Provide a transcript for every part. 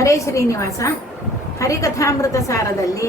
ಹರೇ ಶ್ರೀನಿವಾಸ. ಹರಿಕಥಾಮೃತ ಸಾರದಲ್ಲಿ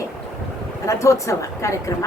ರಥೋತ್ಸವ ಕಾರ್ಯಕ್ರಮ.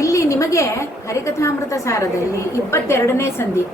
ಇಲ್ಲಿ ನಿಮಗೆ ಹರಿಕಥಾಮೃತ ಸಾರದಲ್ಲಿ ಇಪ್ಪತ್ತೆರಡನೇ ಸಂಧಿ,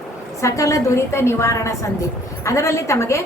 ಸಕಲ ದುರಿತ ನಿವಾರಣಾ ಸಂಧಿ. ಅದರಲ್ಲಿ ತಮಗೆ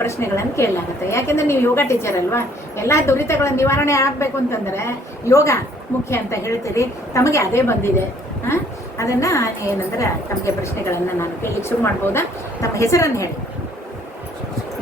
ಪ್ರಶ್ನೆಗಳನ್ನು ಕೇಳಲಾಗುತ್ತೆ. ಯಾಕೆಂದ್ರೆ ನೀವು ಯೋಗ ಟೀಚರ್ ಅಲ್ವಾ? ಎಲ್ಲ ದುರಿತಗಳ ನಿವಾರಣೆ ಆಗಬೇಕು ಅಂತಂದ್ರೆ ಯೋಗ ಮುಖ್ಯ ಅಂತ ಹೇಳ್ತೀರಿ. ತಮಗೆ ಅದೇ ಬಂದಿದೆ. ಹಾಂ ಅದನ್ನ ಏನಂದ್ರೆ ತಮಗೆ ಪ್ರಶ್ನೆಗಳನ್ನು ನಾನು ಕೇಳಿ ಶುರು ಮಾಡ್ಬೋದಾ? ತಮ್ಮ ಹೆಸರನ್ನು ಹೇಳಿ.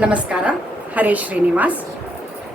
ನಮಸ್ಕಾರ. ಹರೇ ಶ್ರೀನಿವಾಸ್.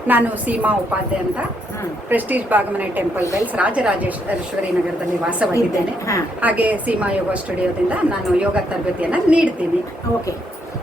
ನಾನು ಸೀಮಾ ಉಪಾಧ್ಯಾಯ ಅಂತ. Prestige Bhagmane temple bells Rajarajeshwari ನಗರದಲ್ಲಿ ವಾಸವಾಗಿದ್ದೇನೆ. ಹಾ. ಹಾಗೆ ಸೀಮಾ ಯೋಗ ಸ್ಟುಡಿಯೋದಿಂದ ನಾನು ಯೋಗ ತರಬೇತಿಯನ್ನು ನೀಡ್ತೀನಿ. ಓಕೆ.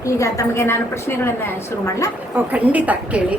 ಈಗ ತಮಗೆ ನಾನು ಪ್ರಶ್ನೆಗಳನ್ನ ಶುರು ಮಾಡಲ? ಓ ಖಂಡಿತ ಕೇಳಿ.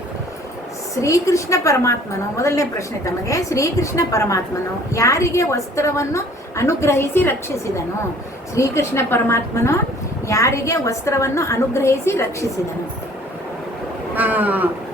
ಶ್ರೀಕೃಷ್ಣ ಪರಮಾತ್ಮನು ಮೊದಲನೇ ಪ್ರಶ್ನೆ ತಮಗೆ. ಶ್ರೀಕೃಷ್ಣ ಪರಮಾತ್ಮನು ಯಾರಿಗೆ ವಸ್ತ್ರವನ್ನು ಅನುಗ್ರಹಿಸಿ ರಕ್ಷಿಸಿದನು? ಶ್ರೀಕೃಷ್ಣ ಪರಮಾತ್ಮನು ಯಾರಿಗೆ ವಸ್ತ್ರವನ್ನು ಅನುಗ್ರಹಿಸಿ ರಕ್ಷಿಸಿದನು?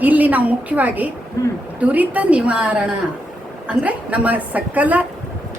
ಇಲ್ಲಿ ನಾವು ಮುಖ್ಯವಾಗಿ ದುರಿತ ನಿವಾರಣ ಅಂದ್ರೆ ನಮ್ಮ ಸಕಲ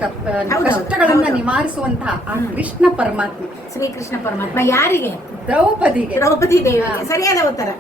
ಕಷ್ಟಗಳನ್ನ. ನಿವಾರಿಸುವಂತಹ ಆ ಕೃಷ್ಣ ಪರಮಾತ್ಮ. ಶ್ರೀಕೃಷ್ಣ ಪರಮಾತ್ಮ ಯಾರಿಗೆ? ದ್ರೌಪದಿಗೆ. ದ್ರೌಪದಿ ದೇವ ಸರಿಯಾದ ಉತ್ತರ.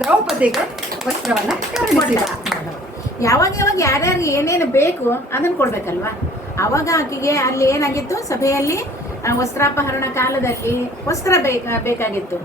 ದ್ರೌಪದಿಗೆ ವಸ್ತ್ರವನ್ನ ಯಾವಾಗ ಯಾವಾಗ ಯಾರ್ಯಾರು ಏನೇನು ಬೇಕು ಅದನ್ನ ಕೊಡ್ಬೇಕಲ್ವಾ? ಅವಾಗ ಆಕೆಗೆ ಅಲ್ಲಿ ಏನಾಗಿತ್ತು? ಸಭೆಯಲ್ಲಿ ವಸ್ತ್ರಾಪಹರಣ ಕಾಲದಲ್ಲಿ ವಸ್ತ್ರ ಬೇಕ ಬೇಕಾಗಿತ್ತು.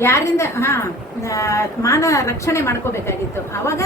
ಯಾರಿಂದ ಹಾ ಮಾನ ರಕ್ಷಣೆ ಮಾಡ್ಕೋಬೇಕಾಗಿತ್ತು. ಅವಾಗ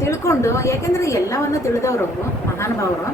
ತಿಳ್ಕೊಂಡು ಯಾಕೆಂದ್ರೆ ಎಲ್ಲವನ್ನು ತಿಳಿದವರು ಅವರು ಮಹಾನುಭಾವರು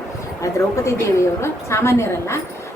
ಆ ದ್ರೌಪದಿ ದೇವಿಯವರು ಸಾಮಾನ್ಯರಲ್ಲ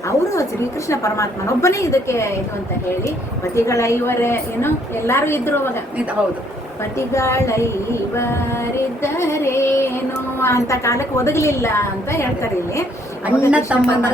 ಅವರು ಶ್ರೀಕೃಷ್ಣ ಪರಮಾತ್ಮನೊಬ್ಬನೇ ಇದಕ್ಕೆ ಇದು ಅಂತ ಹೇಳಿ ಪತಿಗಳ ಇವರೇ ಏನು ಎಲ್ಲರೂ ಇದ್ರು ಅವಾಗ. ಇದು ಹೌದು. ಪತಿಗಳೈವರಿದ್ದರೇನು ಅಂತ ಕಾಲಕ್ಕೆ ಒದಗಲಿಲ್ಲ ಅಂತ ಹೇಳ್ತಾರೆ ಇಲ್ಲಿ. ಅಣ್ಣ ಸಂಬಂಧ.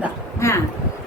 ಹಾ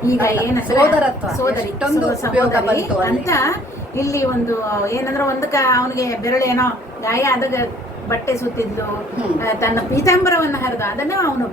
ಈಗ ಏನ ಸೋದರತ್ವ. ಸೋದರಿ ಎಷ್ಟೊಂದು ಸೋ- ಉಪಯೋಗ ಸಹೋದರಿ ಬಂತು ಅಂತ ಇಲ್ಲಿ ಒಂದು ಏನಂದ್ರೆ ಒಂದ್ ಅವನಿಗೆ ಬೆರಳೇನೋ ಗಾಯ ಆದಾಗ ಬಟ್ಟೆ ಸುತ್ತಿದ್ಲು ತನ್ನ ಪೀತಾಂಬರವನ್ನು ಹರಿದ ಅದನ್ನು ಅವನು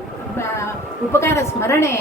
ಉಪಕಾರ ಸ್ಮರಣೆ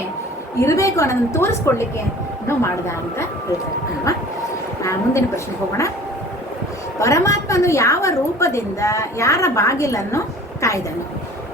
ಇರಬೇಕು ಅನ್ನೋದನ್ನ ತೋರಿಸ್ಕೊಡ್ಲಿಕ್ಕೆ ನಾವು ಮಾಡ್ದ ಅಂತ ಹೇಳ್ತಾರೆ ಅಲ್ವಾ? ಮುಂದಿನ ಪ್ರಶ್ನೆ ಹೋಗೋಣ. ಪರಮಾತ್ಮನು ಯಾವ ರೂಪದಿಂದ ಯಾರ ಬಾಗಿಲನ್ನು ಕಾಯ್ದನು?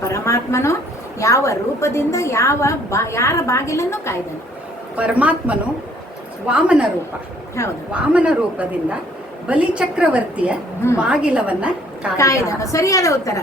ಪರಮಾತ್ಮನು ಯಾವ ರೂಪದಿಂದ ಯಾವ ಬಾ ಯಾರ ಬಾಗಿಲನ್ನು ಕಾಯ್ದನು? ಪರಮಾತ್ಮನು ವಾಮನ ರೂಪ. ಹೌದು. ವಾಮನ ರೂಪದಿಂದ ಬಲಿ ಚಕ್ರವರ್ತಿಯ. ಬಾಗಿಲವನ್ನ ಕಾಯ್ದ. ಕಾಯ್ದನು. ಸರಿಯಾದ ಉತ್ತರ.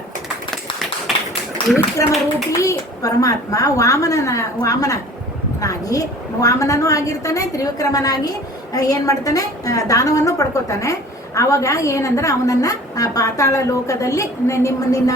ವಿಕ್ರಮ ರೂಪಿ ಪರಮಾತ್ಮ ವಾಮನನ ವಾಮನನಾಗಿ ವಾಮನನೂ ಆಗಿರ್ತಾನೆ ತ್ರಿವಿಕ್ರಮನಾಗಿ ಏನ್ ಮಾಡ್ತಾನೆ? ದಾನವನ್ನು ಪಡ್ಕೋತಾನೆ. ಆವಾಗ ಏನಂದ್ರೆ ಅವನನ್ನ ಪಾತಾಳ ಲೋಕದಲ್ಲಿ ನಿಮ್ಮ, ನಿನ್ನ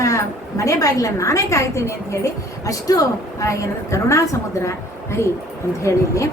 ಮನೆ ಬಾಗಿಲ ನಾನೇ ಕಾಯ್ತೀನಿ ಅಂತ ಹೇಳಿ ಅಷ್ಟು ಏನಂದ್ರೆ ಕರುಣಾ ಸಮುದ್ರ ಹರಿ ಅಂತ ಹೇಳಿ ವಾಮನಾಗಿ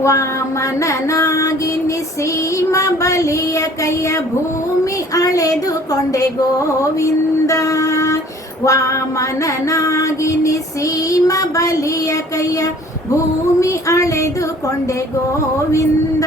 ವಾಮನನಾಗಿ ನಿಸೀಮ ಬಲಿಯ ಕೈಯ ಭೂಮಿ ಅಳೆದುಕೊಂಡೆ ಗೋವಿಂದ. ವಾಮನನಾಗಿ ನಿಸೀಮ ಬಲಿಯ ಕೈಯ ಭೂಮಿ ಅಳೆದುಕೊಂಡೆ ಗೋವಿಂದ.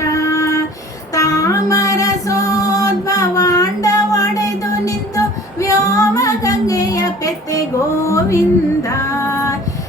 ತಾಮರ ಸೋದ್ಭವಾಂಡ ಒಡೆದು ನಿಂತು ವ್ಯೋಮ ಗಂಗೆಯ ಪೆತ್ತೆ ಗೋವಿಂದ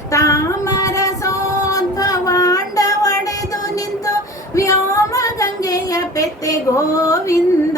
ತಾಮರ ಸೋದ್ಭವಾಂಡ ಒಡೆದು ನಿಂತು ವ್ಯೋಮ ಗಂಗೆಯ ಪೆತ್ತೆ ಗೋವಿಂದ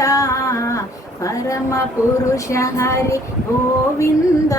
ಪರಮ ಪುರುಷ ಹರಿ ಗೋವಿಂದ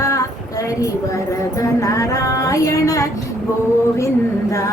ಕರಿವರದ ನಾರಾಯಣ गोविन्दा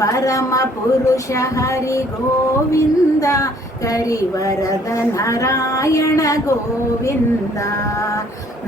परमपुरुष हरि गोविन्दा करिवरद नारायण गोविन्दा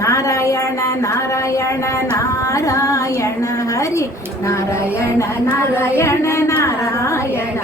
नारायण नारायण नारायण हरि नारायण नारायण नारायण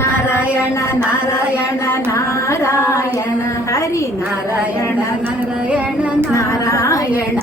नारायण नारायण नारायण हरि नारायण नारायण नारायण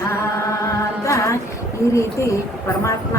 ಈ ರೀತಿ ಪರಮಾತ್ಮ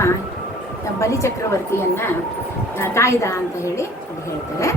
ಬಲಿಚಕ್ರವರ್ತಿಯನ್ನು ಕಾಯ್ದ ಅಂತ ಹೇಳಿ ಹೇಳ್ತಾರೆ.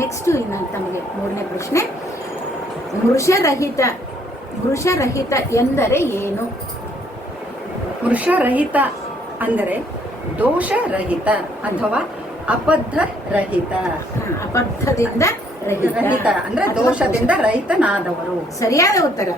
ನೆಕ್ಸ್ಟು ಇನ್ನು ತಮಗೆ ಮೂರನೇ ಪ್ರಶ್ನೆ. ಮೃಷರಹಿತ ಮೃಷರಹಿತ ಎಂದರೆ ಏನು? ವೃಷರಹಿತ ಅಂದರೆ ದೋಷರಹಿತ ಅಥವಾ ಅಬದ್ಧ ರಹಿತ ಅಬದ್ಧದಿಂದ ರಹಿತ. ರಹಿತ ಅಂದ್ರೆ ದೋಷದಿಂದ ರಹಿತನಾದವರು. ಸರಿಯಾದ ಉತ್ತರ.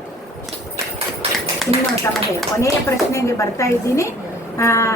ಇನ್ನು ತಮಗೆ ಕೊನೆಯ ಪ್ರಶ್ನೆಗೆ ಬರ್ತಾ ಇದ್ದೀನಿ.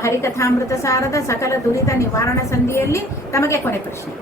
ಹರಿಕಥಾಮೃತ ಸಾರದ ಸಕಲ ದುರಿತ ನಿವಾರಣ ಸಂಧಿಯಲ್ಲಿ ತಮಗೆ ಕೊನೆ ಪ್ರಶ್ನೆ.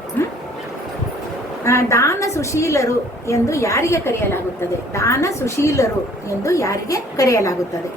ದಾನ ಸುಶೀಲರು ಎಂದು ಯಾರಿಗೆ ಕರೆಯಲಾಗುತ್ತದೆ? ದಾನ ಸುಶೀಲರು ಎಂದು ಯಾರಿಗೆ ಕರೆಯಲಾಗುತ್ತದೆ?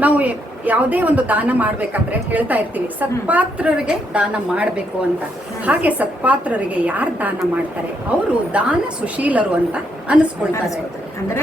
ನಾವು ಯಾವುದೇ ಒಂದು ದಾನ ಮಾಡ್ಬೇಕಾದ್ರೆ ಹೇಳ್ತಾ ಇರ್ತೀವಿ ಸತ್ಪಾತ್ರರಿಗೆ ದಾನ ಮಾಡಬೇಕು ಅಂತ. ಹಾಗೆ ಸತ್ಪಾತ್ರರಿಗೆ ಯಾರು ದಾನ ಮಾಡ್ತಾರೆ? ಅವರು ದಾನ ಸುಶೀಲರು ಅಂತ ಅನಿಸ್ಕೊಳ್ತಾರೆ.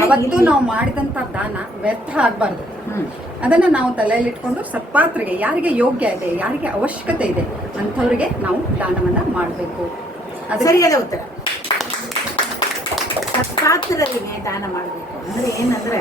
ಅವತ್ತು ನಾವು ಮಾಡಿದಂತ ದಾನ ವ್ಯರ್ಥ ಆಗ್ಬಾರ್ದು. ಅದನ್ನ ನಾವು ತಲೆಯಲ್ಲಿ ಇಟ್ಕೊಂಡು ಸತ್ಪಾತ್ರಿಗೆ ಯಾರಿಗೆ ಯೋಗ್ಯ ಇದೆ ಯಾರಿಗೆ ಅವಶ್ಯಕತೆ ಇದೆ ಅಂಥವ್ರಿಗೆ ನಾವು ದಾನವನ್ನ ಮಾಡಬೇಕು. ಸರಿಯಾದ ಉತ್ತರ. ಸತ್ಪಾತ್ರರಿಗೆ ದಾನ ಮಾಡಬೇಕು. ಅಂದ್ರೆ ಏನಂದ್ರೆ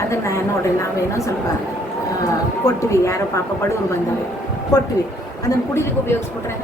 ಅದನ್ನ ನೋಡ್ರಿ ನಾವೇನೋ ಸ್ವಲ್ಪ ಕೊಟ್ವಿ. ಯಾರೋ ಪಾಪ ಬಡವರು ಬಂದವೆ ಕೊಟ್ವಿ. ಅದನ್ನು ಕುಡಿಲಿಕ್ಕೆ ಉಪಯೋಗಿಸ್ಬಿಟ್ರೆ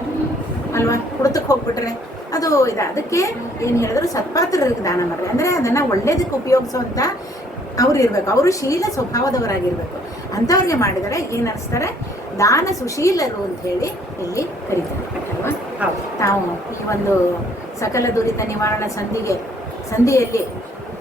ಅಲ್ವಾ? ಕುಡ್ತಕ್ಕೆ ಹೋಗ್ಬಿಟ್ರೆ ಅದು ಇದು. ಅದಕ್ಕೆ ಏನು ಹೇಳಿದ್ರು ಸತ್ಪಾತ್ರರಿಗೆ ದಾನ ಮಾಡ್ರಿ. ಅಂದರೆ ಅದನ್ನು ಒಳ್ಳೇದಕ್ಕೆ ಉಪಯೋಗಿಸುವಂತ ಅವ್ರು ಇರಬೇಕು. ಅವರು ಶೀಲ ಸ್ವಭಾವದವರಾಗಿರ್ಬೇಕು. ಅಂಥವ್ರಿಗೆ ಮಾಡಿದರೆ ಏನು ದಾನ ಸುಶೀಲರು ಅಂತ ಹೇಳಿ ಇಲ್ಲಿ ಕರೀತಾರೆ. ಅಲ್ವಾ? ಹೌದು. ತಾವು ಈ ಒಂದು ಸಕಲ ದುರಿತ ನಿವಾರಣಾ ಸಂಧಿಗೆ, ಸಂಧಿಯಲ್ಲಿ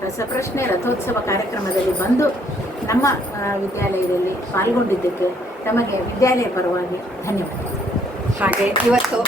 ರಸಪ್ರಶ್ನೆ ರಥೋತ್ಸವ ಕಾರ್ಯಕ್ರಮದಲ್ಲಿ ಬಂದು ನಮ್ಮ ವಿದ್ಯಾಲಯದಲ್ಲಿ ಪಾಲ್ಗೊಂಡಿದ್ದಕ್ಕೆ ತಮಗೆ ವಿದ್ಯಾಲಯ ಪರವಾಗಿ ಧನ್ಯವಾದ. ಹಾಗೆ ಇವತ್ತು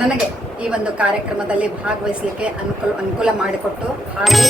ನನಗೆ ಈ ಒಂದು ಕಾರ್ಯಕ್ರಮದಲ್ಲಿ ಭಾಗವಹಿಸಲಿಕ್ಕೆ ಅನುಕೂಲ ಅನುಕೂಲ ಮಾಡಿಕೊಟ್ಟು ಹಾಗೆ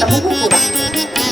ತಮಗೂ ಕೂಡ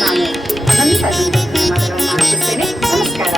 ನಾನು ಅನಂತ ನಮಸ್ಕಾರ.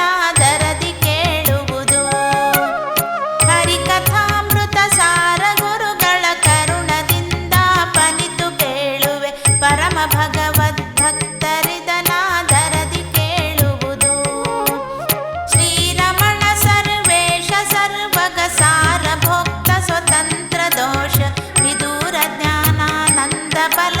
para.